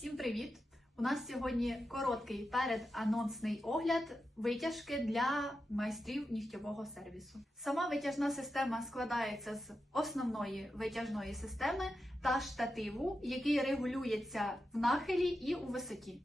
Всім привіт! У нас сьогодні короткий переданонсний огляд витяжки для майстрів нігтєвого сервісу. Сама витяжна система складається з основної витяжної системи та штативу, який регулюється в нахилі і у висоті.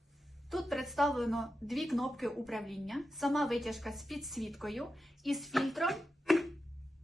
Тут представлено дві кнопки управління, сама витяжка з підсвіткою і з фільтром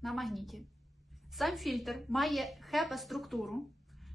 на магніті. Сам фільтр має хепа структуру.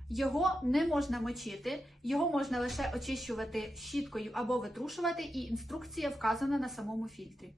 Його не можна мочити, його можна лише очищувати щіткою або витрушувати, і інструкція вказана на самому фільтрі.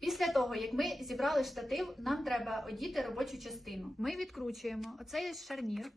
Після того, як ми зібрали штатив, нам треба одіти робочу частину. Ми відкручуємо оцей шарнір,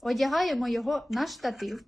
одягаємо його на штатив.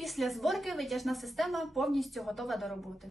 Після зборки витяжна система повністю готова до роботи.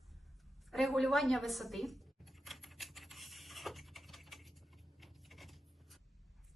Регулювання висоти.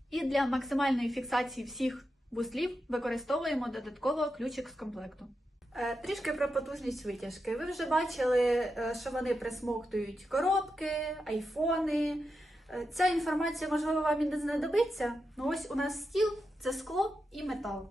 І для максимальної фіксації всіх вузлів використовуємо додатково ключик з комплекту. Е, Трішки про потужність витяжки. Ви вже бачили, е, що вони присмоктують коробки, айфони. Е, Ця інформація, можливо, вам і не знадобиться. Ну ось у нас стіл це скло і метал.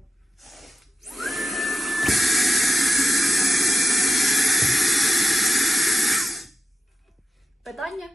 питання.